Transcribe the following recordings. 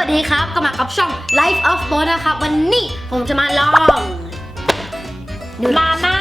วัสดีครับก็มากับช่อง Life of Bo นะครับ วันนี้ผมจะมาลองดูมาม่า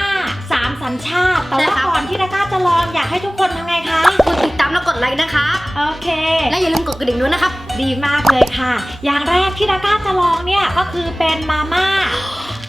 สามสัญชาติแต่ใช่ว่าครับก่อนที่ดาก้าจะลองอยากให้ทุกคนทำไงคะกดติดตามแล้วกดไลค์นะครับโอเค และอย่าลืมกดกระดิ่งด้วยนะครับ ดีมากเลยค่ะ อย่างแรกที่ดาก้าจะลองเนี่ยก็คือเป็นมาม่า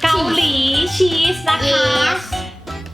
เกาหลีชีสนะคะ Yes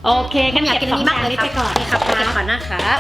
โอเคผงั้มนอยากเก็กิบนสองนี้อมากย่างเลยนี้ครับไปก่อนนี่ครับเก็บก่อนนะครับ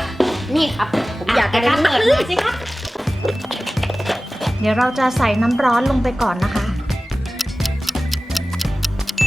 นี่ครับ ผมอยากกินดาอันก้านี้มากเปิดเลยดูสิคะ เดี๋ยวเราจะใส่น้ำร้อนลงไปก่อนนะคะ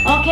โอเค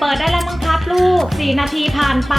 เปิดได้แล้วมั้งครับลูก 4 นาทีผ่านไป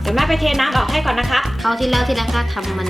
เดี๋ยวแม่ไปเทน้ำออกให้ก่อนนะคะเขาวที่แล้วที่แล้วก็ทำมัน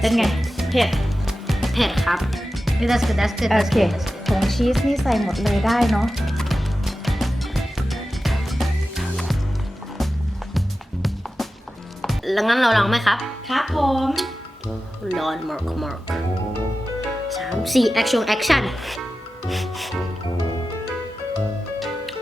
เป็นไง เผ็ด เผ็ดครับ That's good that's good โอ that's เค good that's good ผงชีสนี่ใส่หมดเลยได้เนาะ แล้วงั้นเราลองไหมครับ ครับผม ร้อนมากมากสามสี่แอคชั่นแอคชั่น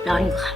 ร้อนอยู่ครับ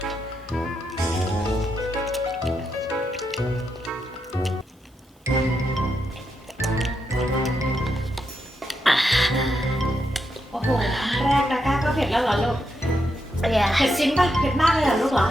โอ้โหอันแรกดาก้าก็เผ็ดแล้วเหรอลูก Yeah เผ็ดจริงป่ะเผ็ดมากเลยเหรอลูกเหรอ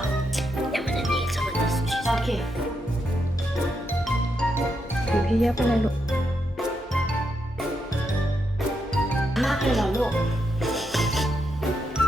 I'm gonna need some of this cheese โอเคถือพี่เยอะไปเลยลูกากเลยเหรอลูก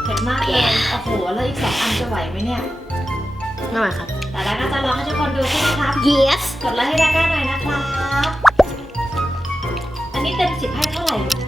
เผ็ดมากเลยโอ้โหแล้วอีกสองอันจะไหวไหมเนี่ย ไม่ไหวครับ แต่ดาก้าจะลองให้ทุกคนดูใช่ไหมครับ Yes กดไลค์ให้ดาก้าหน่อยนะครับ อันนี้เต็มสิบให้เท่าไหร่ลูก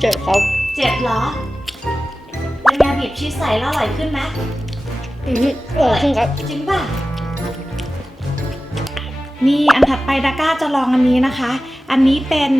เจ็บครับเจ็ดเหรอ เป็นไงบีบชีสใส่แล้วอร่อยขึ้นไหมอือฮึอร่อยขึ้นครับ จริงป่ะมีอันถัดไปดาก้าจะลองอันนี้นะคะ อันนี้เป็น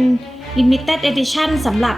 limited edition สำหรับ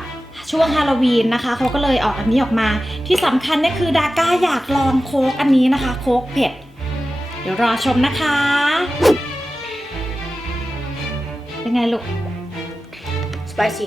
ช่วงฮาโลวีนนะคะเขาก็เลยออกอันนี้ออกมา ที่สำคัญเนี่ยคือดาก้าอยากลองโค้กอันนี้นะคะ โค้กเผ็ด เดี๋ยวรอชมนะคะ เป็นไงลูก spicy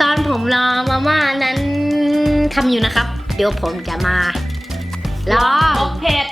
ตอนผมรอมาม่านั้นทำอยู่นะครับ เดี๋ยวผมจะมาลองโค้กเผ็ด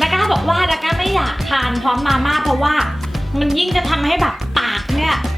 ดาก้าบอกว่าดาก้าไม่อยากทานพร้อมมาม่าเพราะว่า มันยิ่งจะทำให้แบบปากเนี่ย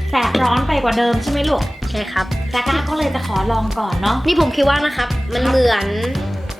แสบร้อนไปกว่าเดิมใช่ไหมลูกใช่ครับดาก้าก็เลยจะขอลองก่อนเนาะ นี่ผมคิดว่านะครับ มันเหมือน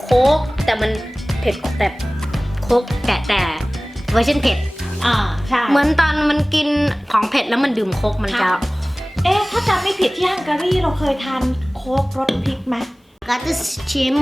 โค้กแต่มันเผ็ดแต่โค้กแต่แต่เวอร์ชันเผ็ด อ่า ใช่ เหมือนตอนมันกินของเผ็ดแล้วมันดื่มโค้กมันจะค่ะเอ๊ะ ถ้าจำไม่ผิดที่ฮังการีเราเคยทานโค้กรสพริกไหมก็จะชิม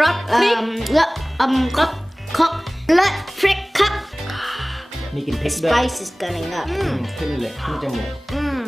รสพริกเอิ่มและเอิ่มรสโค้กและพริกครับ มีกลิ่นพริกด้วย spice is going up อืมขึ้นเลยขึ้นจมูกอืม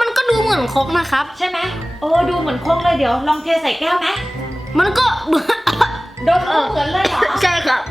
มันก็ดูเหมือนโค้กนะครับ ใช่ไหมโอ้ดูเหมือนโค้กเลยเดี๋ยวลองเทใส่แก้วไหมมันก็เหมือนดมก็เหมือนเลยเหรอ ใช่ครับ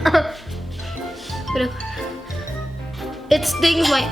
It stings like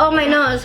oh my nose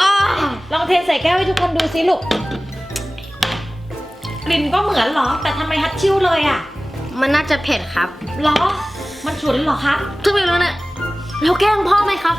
อ้าวลองเทใส่แก้วให้ทุกคนดูสิลูกกลิ่นก็เหมือนเหรอ แต่ทำไมฮัตชิวเลยอะ มันน่าจะเผ็ดครับเหรอ มันฉุนเหรอครับทุกคนรู้เนี่ยเราแกล้งพ่อไหมครับ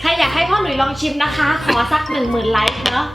ใครอยากให้พ่อหลุยลองชิมนะคะ ขอสักหนึ่งหมื่นไลค์เนาะ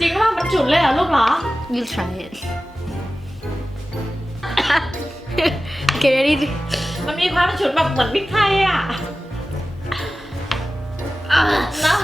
จริงว่ามันฉุนเลยเหรอลูกเหรอ You try it Get ready มันมีความฉุนแบบเหมือนพริกไทยอะเนอะ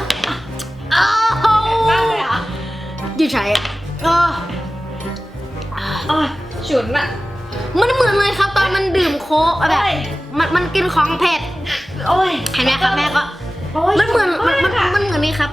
มากเลยเหรอ You try it อ๋ออ๋อ ฉุนอะมันเหมือนเลยครับตอนมันดื่มโค้กอะแบบโอ้ยมันมันกินของเผ็ดโอ้ยเห็นไหมครับแม่ก็โอ้ยมันเหมือนมันมันฉุากอะมันเหมือนนี่ครับ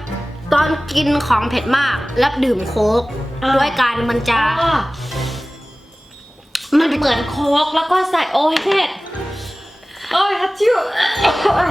ตอนกินของเผ็ดมากแล้วดื่มโค้กอ่าด้วยกันมันจะอ๋อมันเหมือนโค้กแล้วก็ใส่โอ้ยเผ็ดโอ้ยฮัตชิวโอ้ย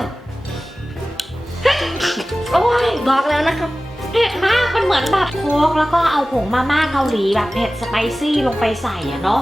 โอ้ยบอกแล้วนะครับ เผ็ดมากมันเหมือนแบบโค้กแล้วก็เอาผงมาม่าเกาหลีแบบเผ็ดสไปซี่ลงไปใส่อะเนาะ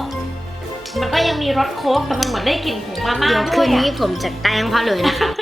มันก็ยังมีรสโค้กแต่มันเหมือนได้กลิ่นผงมาม่าเดี๋ยวด้คืวยนอะนี้ผมจะแกล้งพ่อเลยนะครับ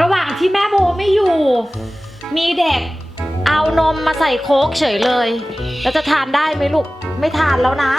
ระหว่างที่แม่โบไม่อยู่ มีเด็กเอานมมาใส่โค้กเฉยเลย แล้วจะทานได้ไหมลูกไม่ทานแล้วนะ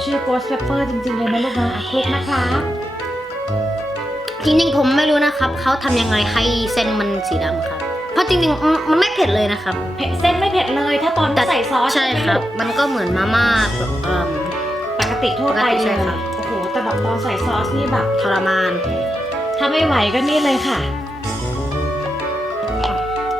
สมชื่อ Ghost Pepper จริงๆเลยนะลูกนะอะคลุกนะคะจริงๆผมไม่รู้นะครับ เขาทำยังไงให้เส้นมันสีดำครับ เพราะจริงๆมันมันไม่เผ็ดเลยนะครับ เผ็ดเส้นไม่เผ็ดเลย ถ้าตอนที่ใส่ซอสใช่ไหมครับลูกมันก็เหมือนมาม่าแบบเอิ่ม ปกติทั่วไปปกติเลใช่ยครับโอ้โห แต่แบบตอนใส่ซอสนี่แบบ ทรมาน ถ้าไม่ไหวก็นี่เลยค่ะ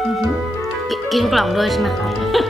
อื้อหือกิกินกล่องด้วยใช่ไหมครับโอ้โ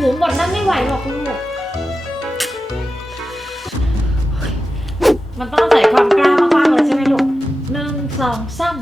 หหมดนั่นไม่ไหวหรอกลูก มันต้องใส่ความกล้ามากๆเลยใช่ไหมลูกหนึ่งสองสาม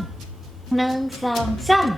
หนึ่งสองสาม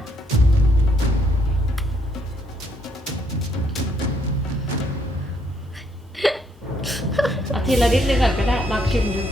เอาทีละนิดนึงก่อนก็ได้ลองชิมดู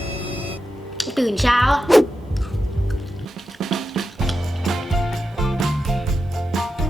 ตื่นเช้า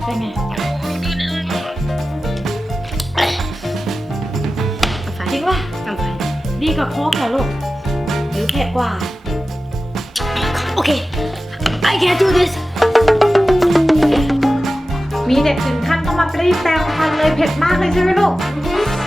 เป็นไง ดีกว่าโค้กเหรอลูกหรือเผ็ดกว่า โอเค I can do this มีเด็กถึงขั้นต้องมากรีดแปรงฟันเลยเผ็ดมากเลยใช่ไหมลูก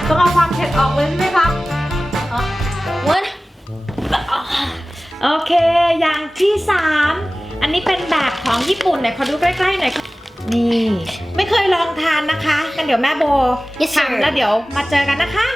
ต้องเอาความเผ็ดออกเลยใช่ไหมครับ one โอเค อย่างที่3อันนี้เป็นแบบของญี่ปุ่นไหนขอดูใกล้ๆหน่อยค่ะนี่ ไม่เคยลองทานนะคะกันเดี๋ยวแม่โบ Yes, sir ทำแล้วเดี๋ยวมาเจอกันนะคะ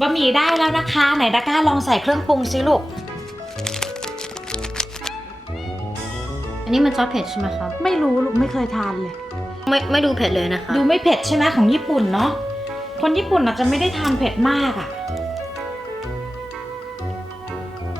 บะหมี่ได้แล้วนะคะ ไหนดาก้าลองใส่เครื่องปรุงสิลูก อันนี้มันซอสเผ็ดใช่ไหมครับ ไม่รู้ลูกไม่เคยทานเลย ไม่ไม่ดูเผ็ดเลยนะคะ ดูไม่เผ็ดใช่ไหมของญี่ปุ่นเนาะ คนญี่ปุ่นอาจจะไม่ได้ทานเผ็ดมากอะ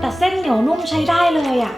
แต่เส้นเหนียวนุ่มใช้ได้เลยอะ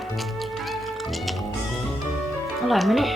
อร่อยไหมลูก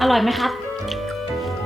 อร่อยไหมครับ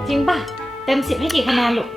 จริงป่ะ เต็มสิบให้กี่คะแนนลูก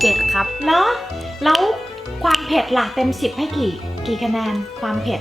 เจ็ดครับเนาะแล้วความเผ็ดล่ะเต็มสิบให้กี่ กี่คะแนนความเผ็ด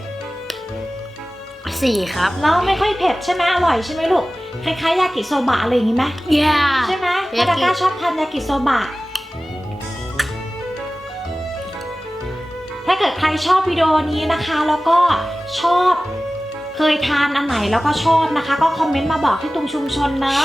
สี่ครับแล้วไม่ค่อยเผ็ดใช่ไหมอร่อยใช่ไหมลูกคล้ายๆยากิโซบะอะไรอย่างงี้ไหม yeah ใช่ไหมยากิดาก้าชอบทานยากิโซบะถ้าเกิดใครชอบวิดีโอนี้นะคะ แล้วก็ชอบ เคยทานอันไหนแล้วก็ชอบนะคะ ก็คอมเมนต์มาบอกที่ตรงชุมชนนะ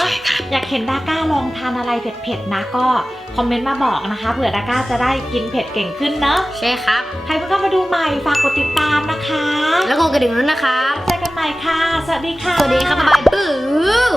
อยากเห็นดาก้าลองทานอะไรเผ็ดๆนะก็คอมเมนต์มาบอกนะคะเผื่อดาก้าจะได้กินเผ็ดเก่งขึ้นเนอะใช่ครับ ใครเพิ่งเข้ามาดูใหม่ฝากกดติดตามนะคะ แล้วกดกระดิ่งด้วยนะครับเจอกันใหม่ค่ะ สวัสดีค่ะสวัสดีครับบ๊ายบายปื้อ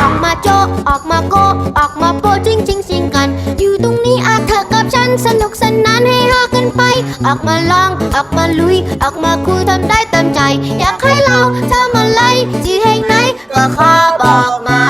ออกมาโจะออกมาโกะออกมาโปะจริงจริงสิงกัน อยู่ตรงนี้อาเธอกับ ฉันสนุกสนานให้ฮากันไป ออกมาลอง ออกมาลุย ออกมาคุยทำได้เต็มใจ อยากให้เราทำอะไรที่แห่งไหนก็ขอบอกมา